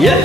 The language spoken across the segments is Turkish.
Ye.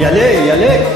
Yale yale.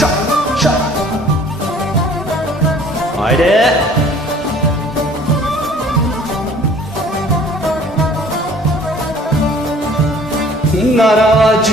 Şak şak. Haydi. Nar ağacı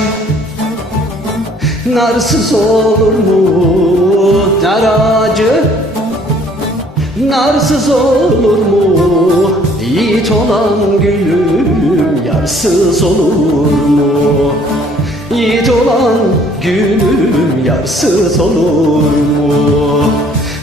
Narsız olur mu nar ağacı Narsız olur mu Yiğit olan gülüm Yarsız olur mu? Yiğit olan gülüm Yarsız olur mu?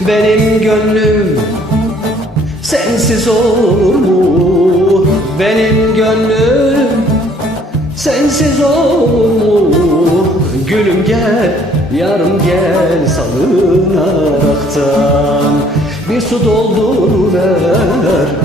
Benim gönlüm Sensiz olur mu? Benim gönlüm Sensiz olur mu? Gülüm gel Yarım gel salınaktan Bir su dolduruver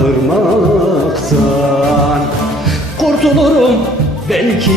Kurtulurum belki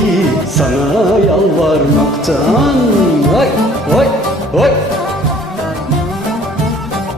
sana yalvarmaktan. Vay vay vay.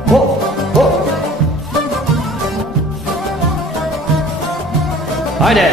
Hop hop. Haydi.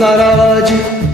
Nar ağacı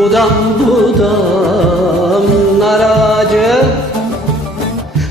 Budam budam nar ağacı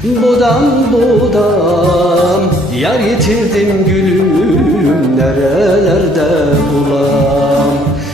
Budam budam Yar yitirdim gülüm Nerelerde bulam?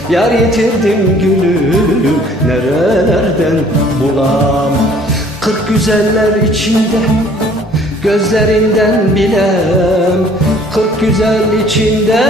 Yar yitirdim gülüm Nerelerden bulam? Kırk güzeller içinde Gözlerinden bilem. Kırk güzel içinde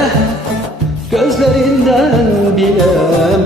Gözlerinden bilem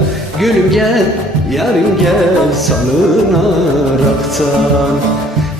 Gülüm gel, yarım gel Salınaraktan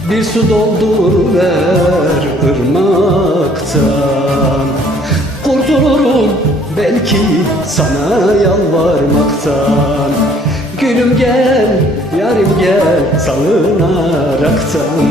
Bir su doldur ver ırmaktan. Kurtulurum belki sana yalvarmaktan. Gülüm gel, yarım gel Salınaraktan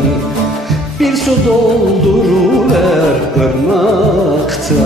bir su dolduruver ırmaktan.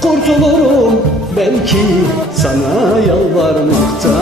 Kurtulurum belki sana yalvarmaktan